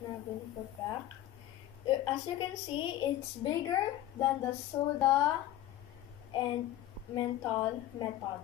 Now I'm going to put back. Uh, As you can see, it's bigger than the soda and menthol method.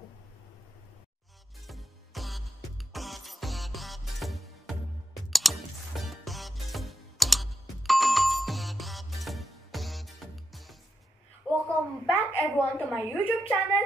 Welcome back everyone to my YouTube channel,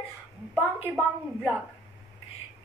Bongkebong Vlog.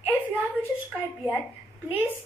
If you haven't subscribed yet, please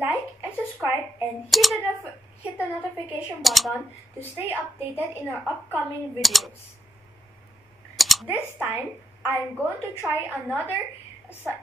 like and subscribe and hit the, hit the notification button to stay updated in our upcoming videos. This time, I'm going to try another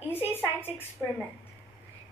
easy science experiment.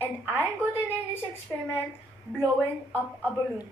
And I'm going to name this experiment Blowing Up a Balloon.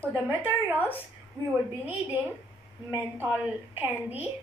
For the materials, we will be needing menthol candy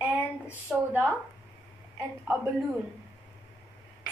and soda and a balloon.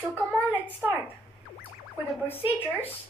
So come on, let's start. For the procedures,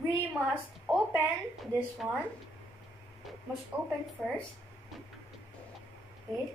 we must open this one. Must open first. Okay.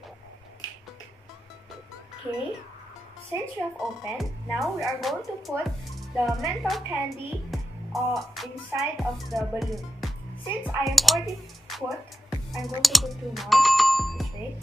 Okay. Since we have opened, now we are going to put the menthol candy uh, inside of the balloon. Since I have already put, I'm going to put two more. This way.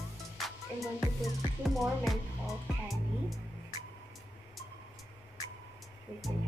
I'm going to put two more menthol candy. Wait, wait,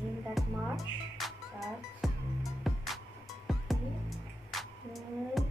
in that much. Okay. Okay.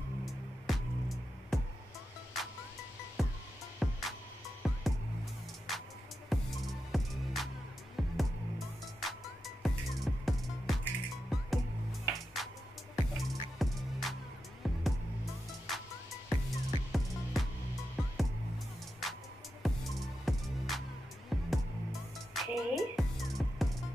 Okay,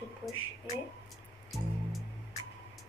to push it.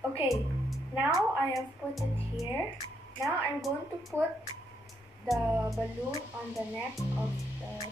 Okay, now I have put it here. Now I'm going to put the balloon on the neck of the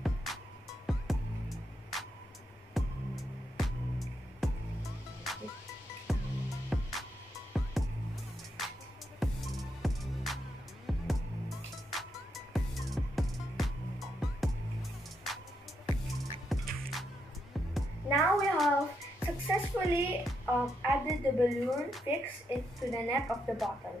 successfully um, added the balloon, fixed it to the neck of the bottle.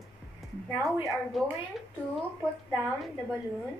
Now we are going to put down the balloon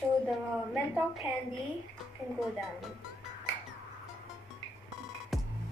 so the menthol candy can go down.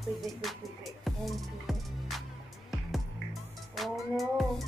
Wait, wait, wait, wait, wait. One, two. Oh no.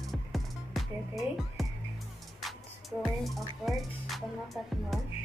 Okay, okay. It's going upwards, but not that much.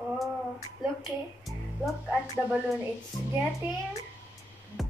Oh, look, okay. Look at the balloon. It's getting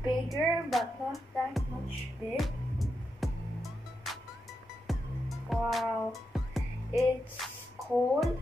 bigger, but not that much big. Wow. It's cold.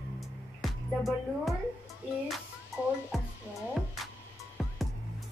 The balloon is cold as well.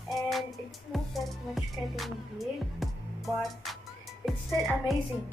And it's not that much getting big, but it's still amazing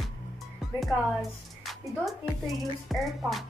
because you don't need to use air pump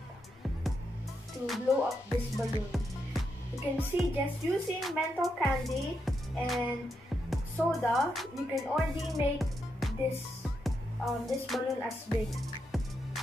to blow up this balloon. You can see just using menthol candy and soda, you can already make this um, this balloon as big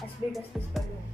as big as this balloon.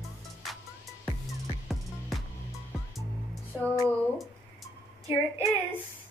So here it is.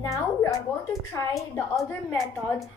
Now we are going to try the other method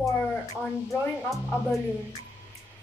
for on blowing up a balloon.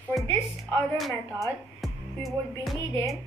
For this other method, we would be needing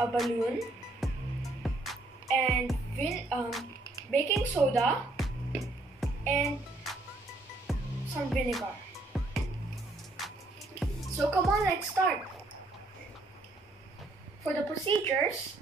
a balloon and um, baking soda and some vinegar. So come on, let's start. For the procedures,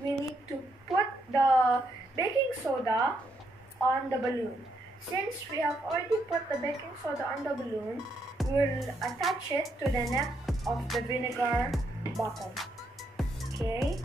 we need to put the baking soda on the balloon. Since we have already put the baking soda on the balloon, we will attach it to the neck of the vinegar bottle. Okay.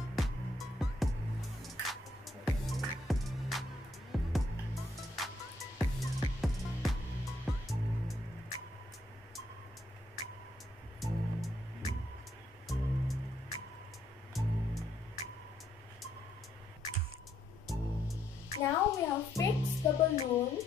Now we have fixed the balloon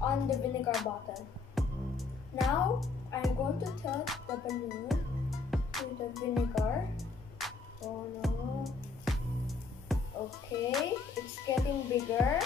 on the vinegar bottle. Now I'm going to tilt the balloon to the vinegar. Oh no. Okay, it's getting bigger.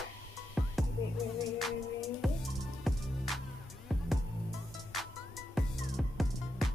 Wait, wait, wait, wait, wait.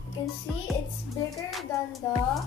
You can see it's bigger than the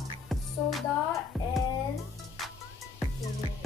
soda and menthol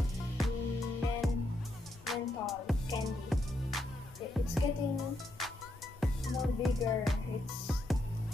bigger. It's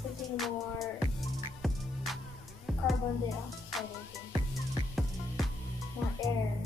putting more carbon dioxide. More air.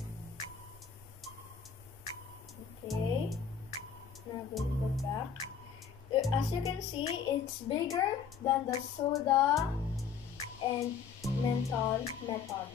Okay. Now we'll go back. Uh, as you can see, it's bigger than the soda and menthol method.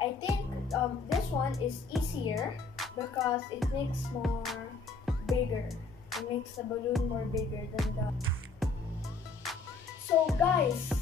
I think um, this one is easier because it makes more bigger. It makes the balloon more bigger than the... So guys,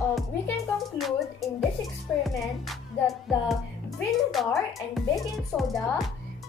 um, we can conclude in this experiment that the vinegar and baking soda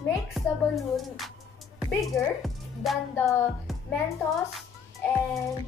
makes the balloon bigger than the Mentos and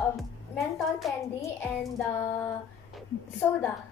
um, menthol candy and the soda.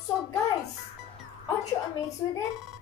So guys, aren't you amazed with it?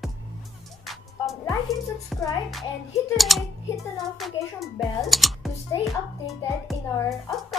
Um, like and subscribe and hit the, hit the notification bell to stay updated in our upcoming